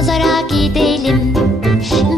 Pazara gidelim,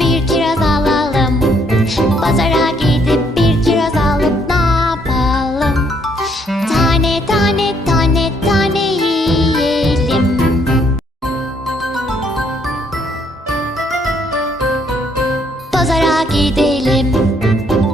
bir kiraz alalım. Pazara gidip bir kiraz alıp ne yapalım? Tane tane tane tane yiyelim. Pazara gidelim,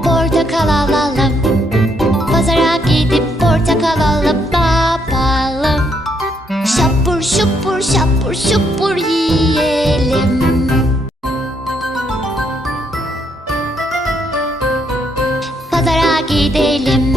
portakal alalım. Pazara gidip portakal alıp ne yapalım? Şapur şupur şapur şupur yiyelim. Pazara gidelim,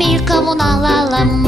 bir kavun alalım.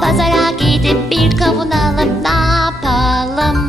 Pazara gidip bir kavun alıp ne yapalım?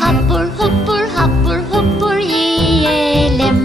Hapur hupur hapur hupur yiyelim.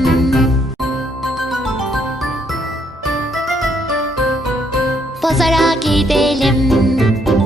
Pazara gidelim,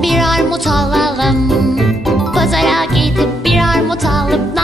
bir armut alalım. Pazara gidip bir armut alıp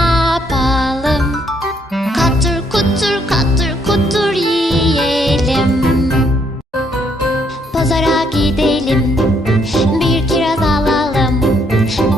Pazara gidelim, bir kiraz alalım.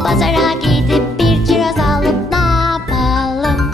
Pazara gidip bir kiraz alıp ne yapalım?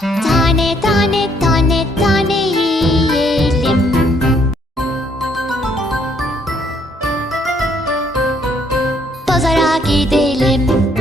Tane tane tane tane yiyelim. Pazara gidelim,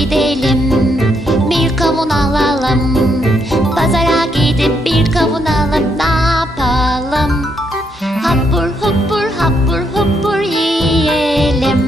gidelim, bir kavun alalım. Pazara gidip bir kavun alıp ne yapalım? Hapur hupur hapur hupur yiyelim.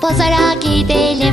Pazara gidelim.